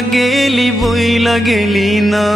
গেলি, বইলা গেলি না।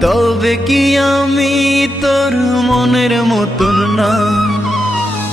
তবে কি আমি তোর মনের মতন না?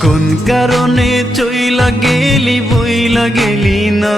কোন কারণে চইলা গেলি, বইলা গেলি না?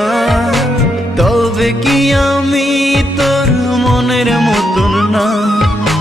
তবে কি আমি তোর মনের মতন না?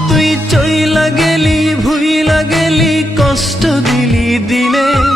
তুই চইলা গেলি, ভুইলা গেলি, কষ্ট দিলি দিলে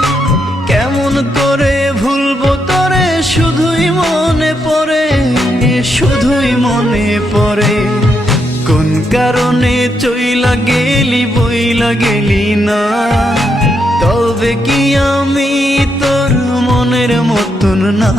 কারণে চইলা গেলি বইলা গেলি না। তবে কি আমি তোর মনের মতন না?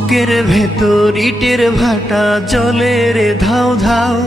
বুকের ভেতর ইটের ভাটা, জলে রে ধাও ধাও।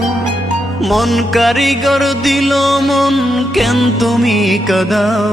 মন কারিগর দিল, মন কেন তুমি কাদাও?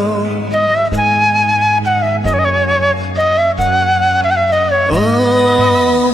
ও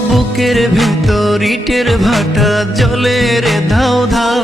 বুকের ভেতর ইটের ভাটা, জলে রে ধাও ধাও।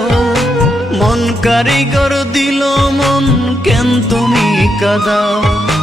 মন কারিগর দিল, মন কেন তুমি কাদাও?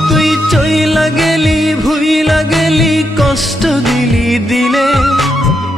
তুই চই লাগেলি ভুইলা গেলি কষ্ট দিলি দিলে,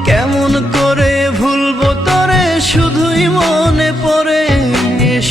কেমন করে ভুলবো তোরে? শুধুই মনে পড়ে,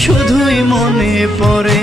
শুধুই মনে পড়ে।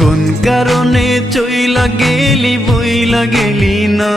কোন কারণে চইলা গেলি, বইলা গেলি না?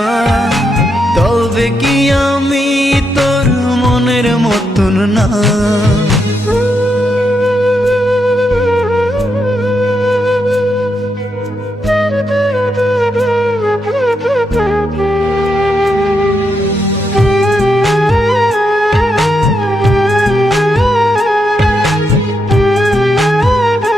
তবে কি আমি তোর মনের মতন না?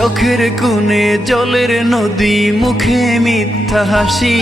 চোখের কোণে জলের নদী, মুখে মিথ্যা হাসি।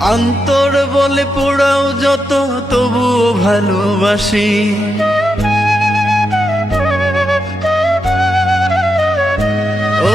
অন্তর বলে পোড়াও যত তবু ভালোবাসি। ও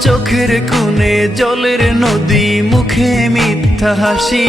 চোখের কোণে জলের নদী, মুখে মিথ্যা হাসি।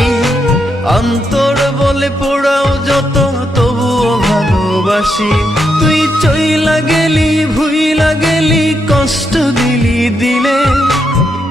অন্তর বলে পোড়াও যত, তবুও ভালোবাসি। তুই চইলা গেলি ভুইলা গেলি কষ্ট দিলি দিলে।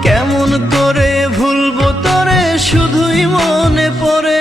কেমন করে ভুলবো তোরে, শুধুই মনে পড়ে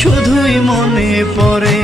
শুধুই মনে পড়ে।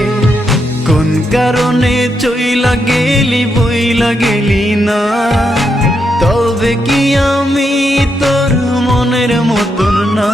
কোন কারণে চইলা গেলি বইলা গেলি না? তবে কি আমি তোর মনের মতন না?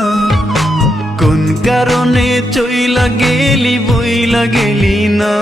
কোন কারণে চইলা গেলি বইলা গেলি না?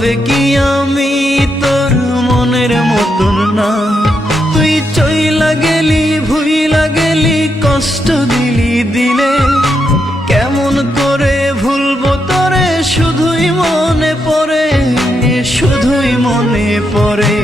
তবে কি আমি তোর মনের মতন না? তুই চই লাগেলি ভুই লাগেলি কষ্ট দিলি দিলে। কেমন করে ভুলবো তোরে? শুধুই মনে পড়ে, শুধুই মনে পড়ে।